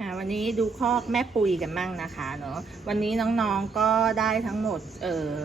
ค่ะวันนี้ดูคอกแม่ปุยกันมั่งนะคะเนาะวันนี้น้องๆก็ได้ทั้งหมดเอ่อ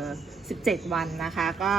17 วันนะคะ ก็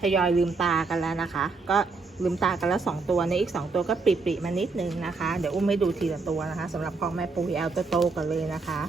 ทยอยลืมตากันแล้วนะคะ ก็ลืมตากันแล้ว 2 ตัวในอีก 2 ตัวก็ปริๆมานิดนึงนะคะ เดี๋ยวอุ้มไม่ดูทีละตัวนะคะสำหรับคอกแม่ปุยเอาโตกันเลยนะคะ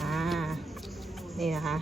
อ่านี่นะคะ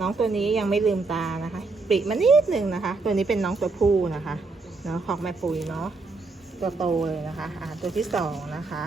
น้องตัวนี้ยังไม่ลืมตานะคะปริมานิดนึงนะคะ ตัวนี้เป็นน้องตัวผู้นะคะเนาะคอกแม่ปุยเนาะตัวโตเลยนะคะอ่าตัวที่สองนะคะ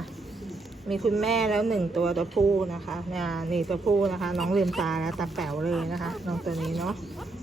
มีคุณแม่แล้วหนึ่งตัวตัวผู้นะคะเนี่ยนี่ตัวผู้นะคะ น้องลืมตาแล้วตาแป๋วเลยนะคะ น้องตัวนี้เนาะ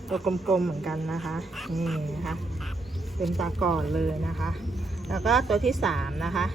ตัวกลมๆเหมือนกันนะคะนี่นะคะลืมตาก่อนเลยนะคะ แล้วก็ตัวที่สามนะคะ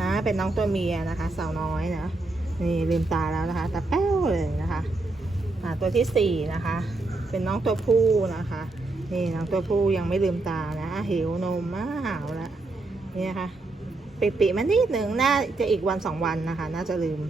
นะเป็นน้องตัวเมียนะคะ สาวน้อยนะนี่ลืมตาแล้วนะคะตาแป๋วเลยนะคะอ่าตัวที่สี่นะคะ เป็นน้องตัวผู้นะคะ นี่น้องตัวผู้ยังไม่ลืมตานะหิวนมมากแล้วนี่นะคะ ปิปิๆมันนิดหนึ่งน่าจะอีกวันสองวันนะคะ น่าจะลืม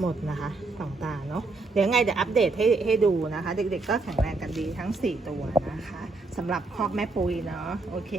หมดนะคะสองตาเนาะเดี๋ยวไงเดี๋ยวอัปเดตให้ให้ดูนะคะ เด็กๆก็แข็งแรงกันดีทั้ง 4 ตัวนะคะสำหรับคอกแม่ปุยเนาะโอเค